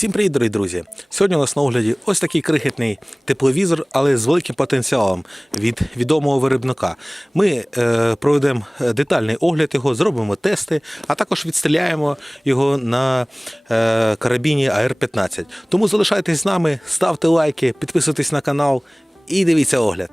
Всім привіт, дорогі друзі! Сьогодні у нас на огляді ось такий крихітний тепловізор, але з великим потенціалом від відомого виробника. Ми е, проведемо детальний огляд його, зробимо тести, а також відстріляємо його на е, карабіні AR-15. Тому залишайтесь з нами, ставте лайки, підписуйтесь на канал і дивіться огляд.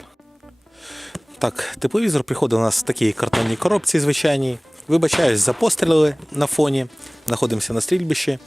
Так, тепловізор приходить у нас в такій картонній коробці звичайній. Вибачаюсь за постріли на фоні. Знаходимося на стрільбищі.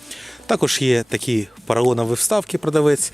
Також є такі поролонові вставки, продавець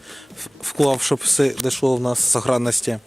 вклав, щоб все дійшло в нас з сохранності.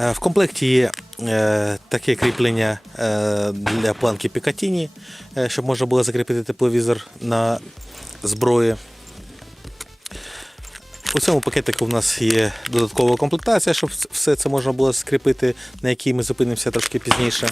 Е, В комплекті є е, таке кріплення е, для планки Пікатіні, щоб можна було закріпити тепловізор на зброї. У цьому пакетику в нас є додаткова комплектація, щоб все це можна було скріпити, на якій ми зупинимося трошки пізніше.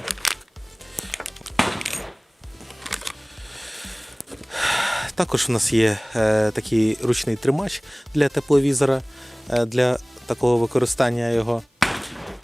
Також в нас є е, такий ручний тримач для тепловізора, е, для такого використання його.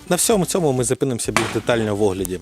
На всьому цьому ми зупинимося більш детально в огляді.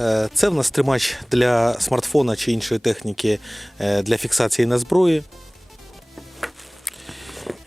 Е, Це в нас тримач для смартфона чи іншої техніки для фіксації на зброї.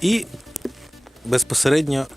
І безпосередньо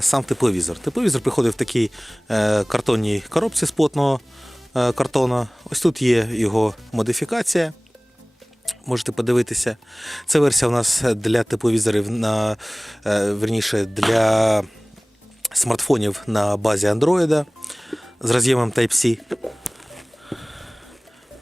сам тепловізор. Тепловізор приходить в такій картонній коробці з плотного е, картону. Ось тут є його модифікація. Можете подивитися. Це версія у нас для тепловізорів на е, верніше для смартфонів на базі Android з роз'ємом Type-C.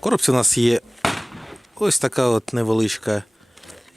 Коробці у нас є ось така от невеличка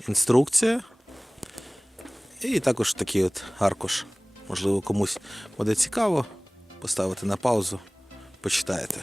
інструкція. І також такий от аркуш. Можливо, комусь буде цікаво поставити на паузу, почитаєте.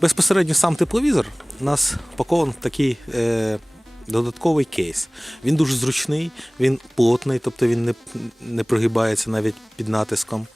Безпосередньо сам тепловізор у нас впакований в такий е, додатковий кейс. Він дуже зручний, він плотний, тобто він не, не прогибається навіть під натиском.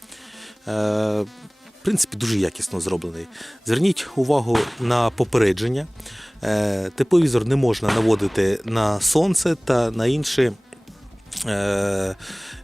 Е, в принципі, дуже якісно зроблений. Зверніть увагу на попередження. Е, тепловізор не можна наводити на сонце та на інші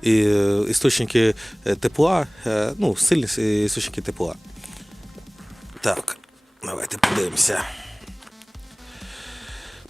і- істочники е, тепла, е, ну, сильні істочники тепла. Так, давайте подивимося.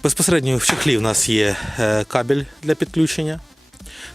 Безпосередньо в чехлі в нас є е, кабель для підключення.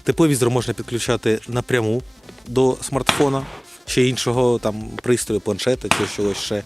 Тепловізор можна підключати напряму до смартфона чи іншого там пристрою, планшета чи чогось ще,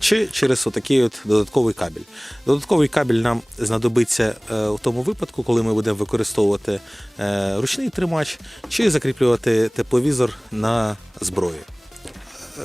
чи через отакий от додатковий кабель. Додатковий кабель нам знадобиться е, в тому випадку, коли ми будемо використовувати е, ручний тримач чи закріплювати тепловізор на зброю. Е,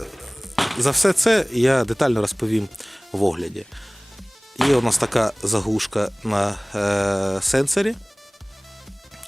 За все це я детально розповім в огляді. Є у нас така заглушка на е, сенсорі.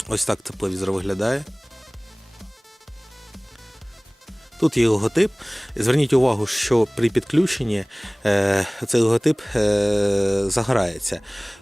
Ось так тепловізор виглядає. Тут є логотип. Зверніть увагу, що при підключенні е, цей логотип е, загорається.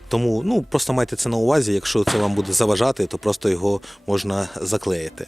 Тому ну, просто майте це на увазі, якщо це вам буде заважати, то просто його можна заклеїти.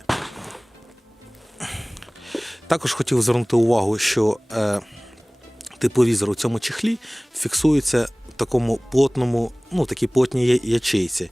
Також хотів звернути увагу, що е, тепловізор у цьому чехлі фіксується в такому плотному, ну, такій плотній ячейці.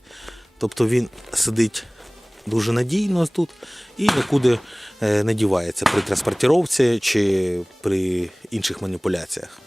Тобто він сидить дуже надійно тут і нікуди е, не дівається при транспортировці чи при інших маніпуляціях.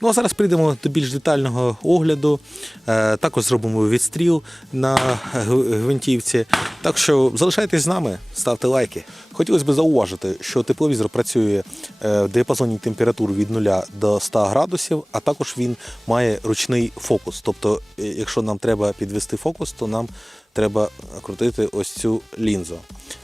Ну а зараз прийдемо до більш детального огляду. Е, Також зробимо відстріл на гвинтівці. Так що залишайтесь з нами, ставте лайки. Хотілося б зауважити, що тепловізор працює е, в діапазоні температур від 0 до 100 градусів, а також він має ручний фокус. Тобто, якщо нам треба підвести фокус, то нам треба крутити ось цю лінзу.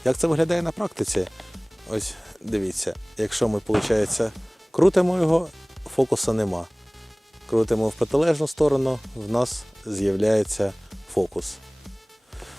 Як це виглядає на практиці? Ось дивіться, якщо ми, виходить, крутимо його, фокуса нема. Крутимо в протилежну сторону, в нас з'являється фокус.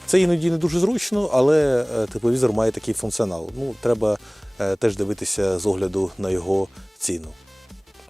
Це іноді не дуже зручно, але е, тепловізор має такий функціонал. Ну, треба е, теж дивитися з огляду на його ціну.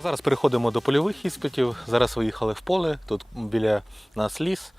Зараз переходимо до польових іспитів. Зараз виїхали в поле. Тут біля нас ліс.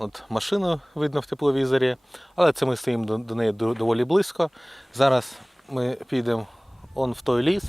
От машину видно в тепловізорі, але це ми стоїмо до, до неї доволі близько. Зараз ми підемо в той ліс.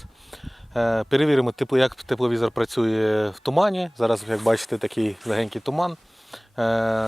Е, Перевіримо, як тепловізор працює в тумані. Зараз, як бачите, такий легенький туман. Е,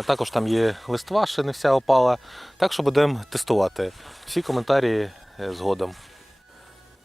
Також там є листва, ще не вся опала. Так що будемо тестувати. Всі коментарі е, згодом.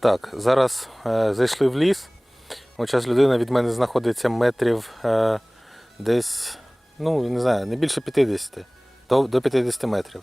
Так, зараз зайшли в ліс. Зараз людина від мене знаходиться метрів десь, ну не знаю, не більше 50, до, до 50 метрів.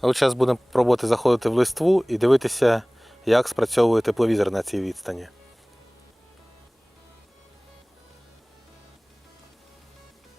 А зараз будемо пробувати заходити в листву і дивитися, як спрацьовує тепловізор на цій відстані.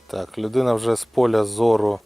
Так, людина вже з поля зору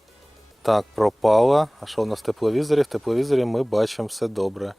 так пропала. А що у нас в тепловізорі? В тепловізорі ми бачимо все добре.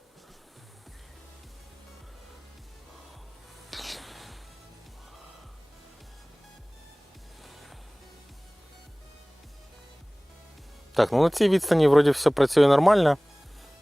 Так, ну на цій відстані вроді все працює нормально.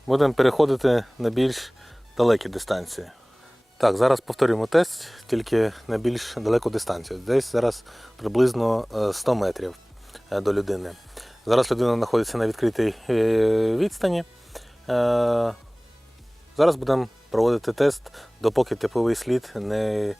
Будемо переходити на більш далекі дистанції. Так, зараз повторюємо тест, тільки на більш далеку дистанцію. Десь зараз приблизно е, 100 метрів е, до людини. Зараз людина знаходиться на відкритій е, відстані. Е, Зараз будемо проводити тест, допоки тепловий слід не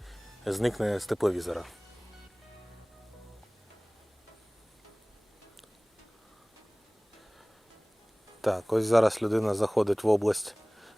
зникне з тепловізора. Так, ось зараз людина заходить в область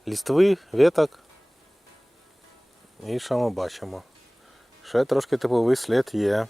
лістви, веток. І що ми бачимо? Ще трошки тепловий слід є.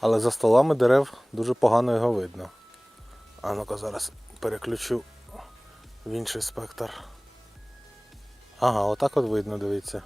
Але за столами дерев дуже погано його видно. А ну-ка зараз переключу в інший спектр. Ага, отак от видно, дивіться.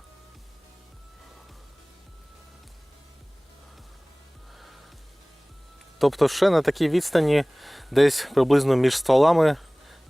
Тобто ще на такій відстані, десь приблизно між стволами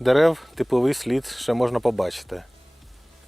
дерев, тепловий слід ще можна побачити.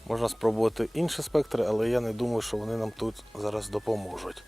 Можна спробувати інші спектри, але я не думаю, що вони нам тут зараз допоможуть.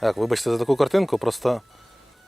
Так, вибачте за таку картинку, просто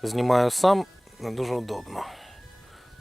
знімаю сам, не дуже удобно.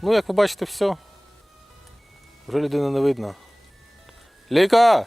Ну, як ви бачите, все. Вже людини не видно. Ліка!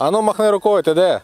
Ану махни рукою, ти де?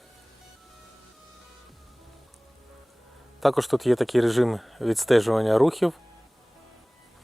Також тут є такий режим відстежування рухів.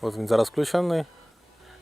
От він зараз включений.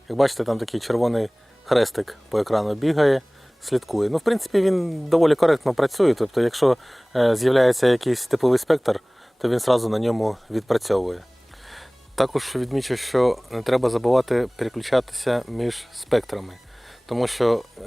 Як бачите, там такий червоний хрестик по екрану бігає, слідкує. Ну, в принципі, він доволі коректно працює. Тобто, якщо е, з'являється якийсь тепловий спектр, то він одразу на ньому відпрацьовує. Також відмічу, що не треба забувати переключатися між спектрами. Тому що е,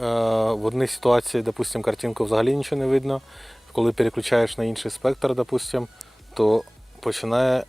в одній ситуації, допустимо, картинку взагалі нічого не видно. Коли переключаєш на інший спектр, допустимо, то починає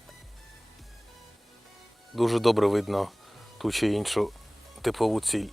дуже добре видно ту чи іншу теплову ціль.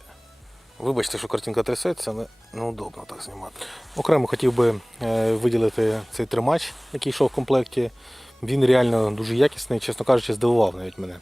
Вибачте, що картинка трясеться, але неудобно так знімати. Окремо хотів би е, виділити цей тримач, який йшов в комплекті. Він реально дуже якісний, чесно кажучи, здивував навіть мене.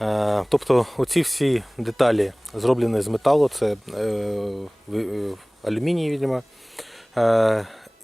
Е, Тобто оці всі деталі зроблені з металу, це е, е, алюміній, відомо.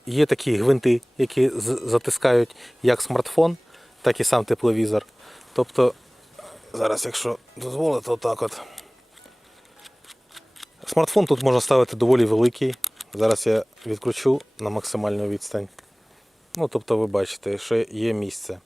Є такі гвинти, які затискають як смартфон, так і сам тепловізор. Тобто, зараз, якщо дозволите, отак от. Смартфон тут можна ставити доволі великий. Зараз я відкручу на максимальну відстань. Ну, тобто ви бачите, що є місце.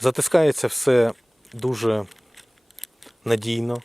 Затискається все дуже надійно.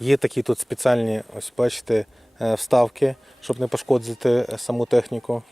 Є такі тут спеціальні, ось бачите, е, вставки, щоб не пошкодити е, саму техніку.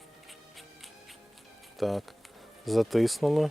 Так, затиснули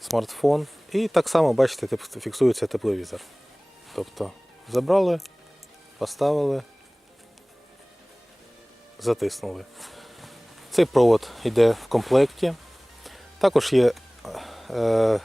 смартфон. І так само, бачите, фіксується тепловізор. Тобто забрали, поставили, затиснули. Цей провод йде в комплекті. Також є е,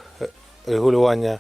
регулювання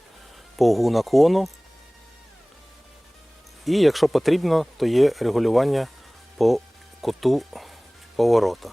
по наклону. І якщо потрібно, то є регулювання по куту поворота.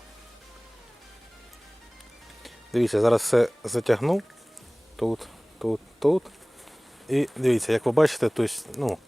Дивіться, зараз все затягну. Тут, тут, тут. І дивіться, як ви бачите, то ну,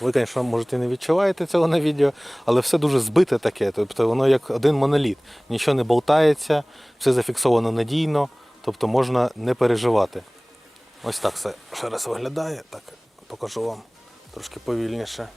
ви, звісно, можете не відчуваєте цього на відео, але все дуже збите таке. Тобто воно як один моноліт. Нічого не болтається, все зафіксовано надійно, тобто можна не переживати. Ось так все ще раз виглядає. Так, покажу вам трошки повільніше.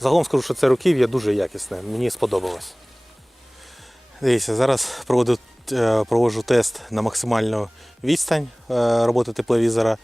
Загалом скажу, що це руків'я дуже якісне, мені сподобалось. Дивіться, зараз проводу, е, проводжу тест на максимальну відстань е, роботи тепловізора.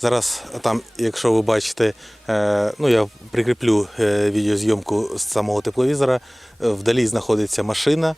Зараз там, якщо ви бачите, е, ну я прикріплю відеозйомку з самого тепловізора. Вдалі знаходиться машина.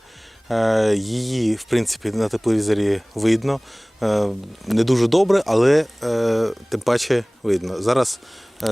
Е, Її, в принципі, на тепловізорі видно. е, не дуже добре, але е, тим паче видно. Зараз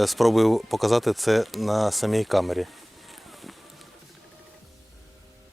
спробую показати це на самій камері.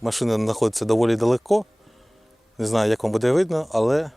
Машина знаходиться доволі далеко. Не знаю, як вам буде видно, але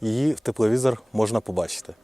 її в тепловізор можна побачити.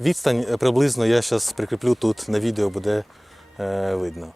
Відстань приблизно я зараз прикріплю тут на відео буде видно.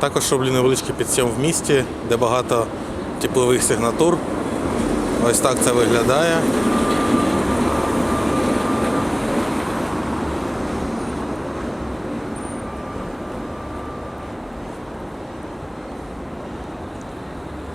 Також роблю невеличкий підсйом в місті, де багато теплових сигнатур. Ось так це виглядає.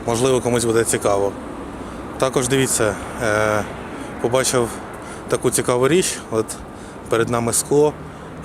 Можливо, комусь буде цікаво. Також дивіться, е, побачив таку цікаву річ. От перед нами скло,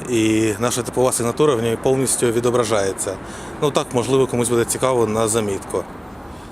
і наша теплова сигнатура в ній повністю відображається. Ну так, можливо, комусь буде цікаво на замітку.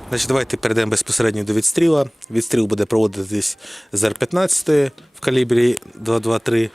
Значить, давайте перейдемо безпосередньо до відстріла. Відстріл буде проводитись з Р-15 в калібрі 223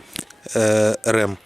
е, РМ.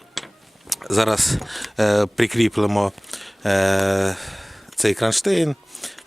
Зараз е, прикріплемо е, цей кронштейн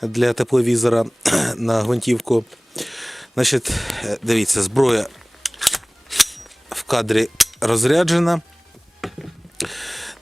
для тепловізора на гвинтівку. Значить, дивіться, зброя в кадрі розряджена.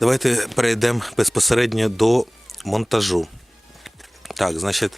Давайте перейдемо безпосередньо до монтажу. Так, значить,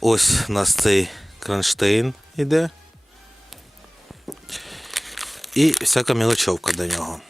ось у нас цей кронштейн іде. І всяка мілочовка до нього.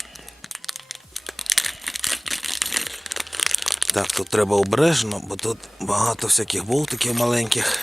Так, тут треба обережно, бо тут багато всяких болтиків маленьких.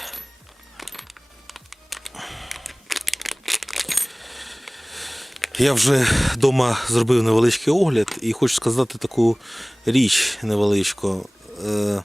Я вже вдома зробив невеличкий огляд і хочу сказати таку річ невеличку. Е,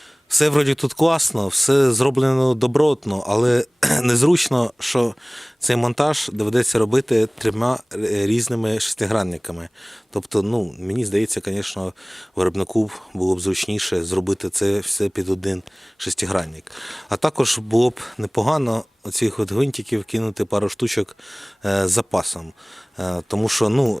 Все вроді тут класно, все зроблено добротно, але незручно, що цей монтаж доведеться робити трьома е, різними шестигранниками. Тобто, ну, мені здається, звісно, виробнику було б зручніше зробити це все під один шестигранник. А також було б непогано оцих от гвинтиків кинути пару штучок е, з запасом. Е, тому що ну,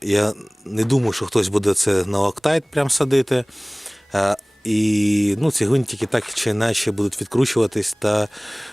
я не думаю, що хтось буде це на лактайт прям садити. І ну, ці гвинтики так чи іначе будуть відкручуватись та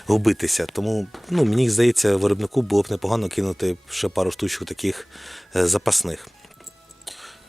губитися. Тому ну, мені здається, виробнику було б непогано кинути ще пару штучок таких е, запасних.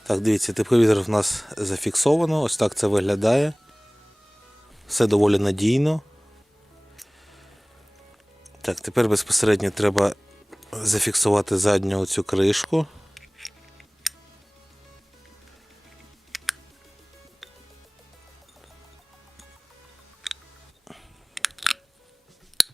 Так, дивіться, тепловізор в нас зафіксовано, ось так це виглядає. Все доволі надійно. Так, тепер безпосередньо треба зафіксувати задню цю кришку.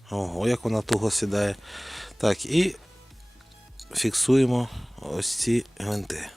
Ого, як вона туго сідає. Так, і фіксуємо ось ці гвинти.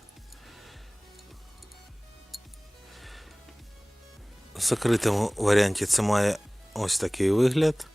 В закритому варіанті це має ось такий вигляд.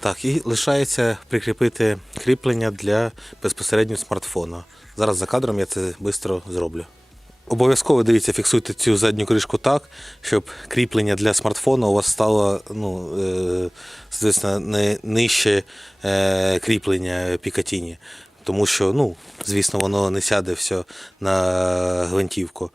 Так, і лишається прикріпити кріплення для безпосередньо смартфона. Зараз за кадром я це швидко зроблю. Обов'язково дивіться, фіксуйте цю задню кришку так, щоб кріплення для смартфона у вас стало ну, е, соответственно, не нижче е, кріплення Picatinny. Тому що, ну, звісно, воно не сяде все на гвинтівку.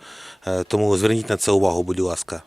Е, тому зверніть на це увагу, будь ласка.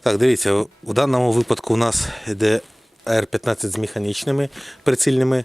Так, дивіться, в даному випадку у нас йде R15 з механічними прицільними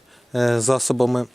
засобами.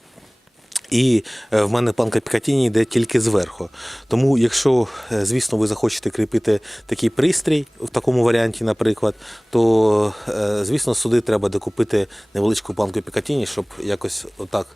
І е, в мене планка Пікатіні йде тільки зверху. Тому, якщо, е, звісно, ви захочете кріпити такий пристрій в такому варіанті, наприклад, то, е, звісно, сюди треба докупити невеличку планку Пікатіні, щоб якось отак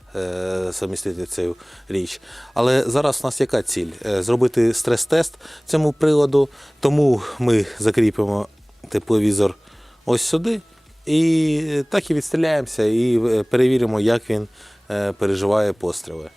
совмістити цю річ. Але зараз у нас яка ціль? Зробити стрес-тест цьому приладу, тому ми закріпимо тепловізор ось сюди. І так і відстріляємося і перевіримо, як він переживає постріли.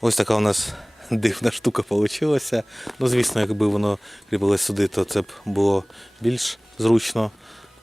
Ось така у нас дивна штука вийшла. Ну, звісно, якби воно кріпилось сюди, то це б було більш зручно.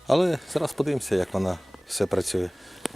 Але зараз подивимося, як вона все працює.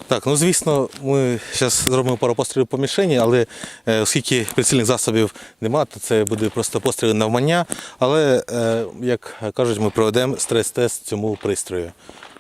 Так, ну звісно, ми зараз зробимо пару пострілів по мішені, але е, оскільки прицільних засобів немає, то це буде просто постріли навмання. Але, е, як кажуть, ми проведемо стрес-тест цьому пристрою.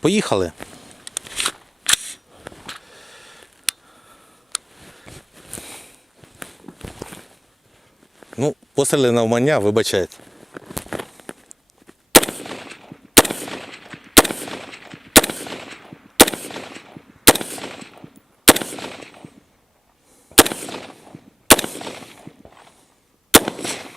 Поїхали. Ну, постріли навмання, вибачайте.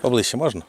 Поближче можна?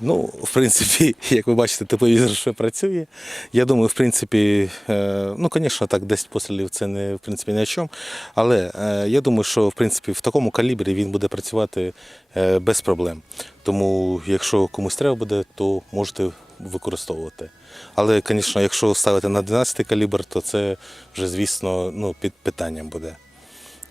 Ну, в принципі, як ви бачите, тепловізор ще працює. Я думаю, в принципі, е, ну, звісно, так 10 пострілів це не в принципі ні о чому. Але е, я думаю, що в принципі в такому калібрі він буде працювати е, без проблем. Тому, якщо комусь треба буде, то можете використовувати. Але, звісно, якщо ставити на 12 калібр, то це вже, звісно, ну, під питанням буде.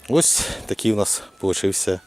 Ось такий у нас вийшов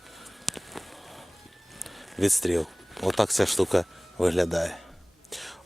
відстріл. Отак ця штука виглядає.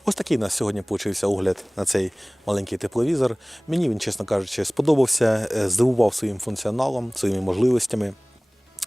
Ось такий у нас сьогодні получився огляд на цей маленький тепловізор. Мені він, чесно кажучи, сподобався, е, здивував своїм функціоналом, своїми можливостями.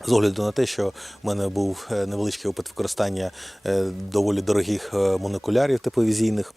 З огляду на те, що в мене був е, невеличкий опит використання е, доволі дорогих е, монокулярів тепловізійних.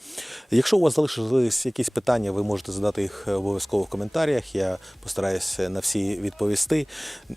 Якщо у вас залишились якісь питання, ви можете задати їх обов'язково в коментарях. Я постараюся на всі відповісти.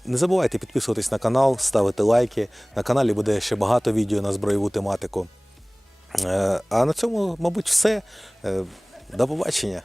Не забувайте підписуватись на канал, ставити лайки. На каналі буде ще багато відео на збройову тематику. А на цьому, мабуть, все. До побачення.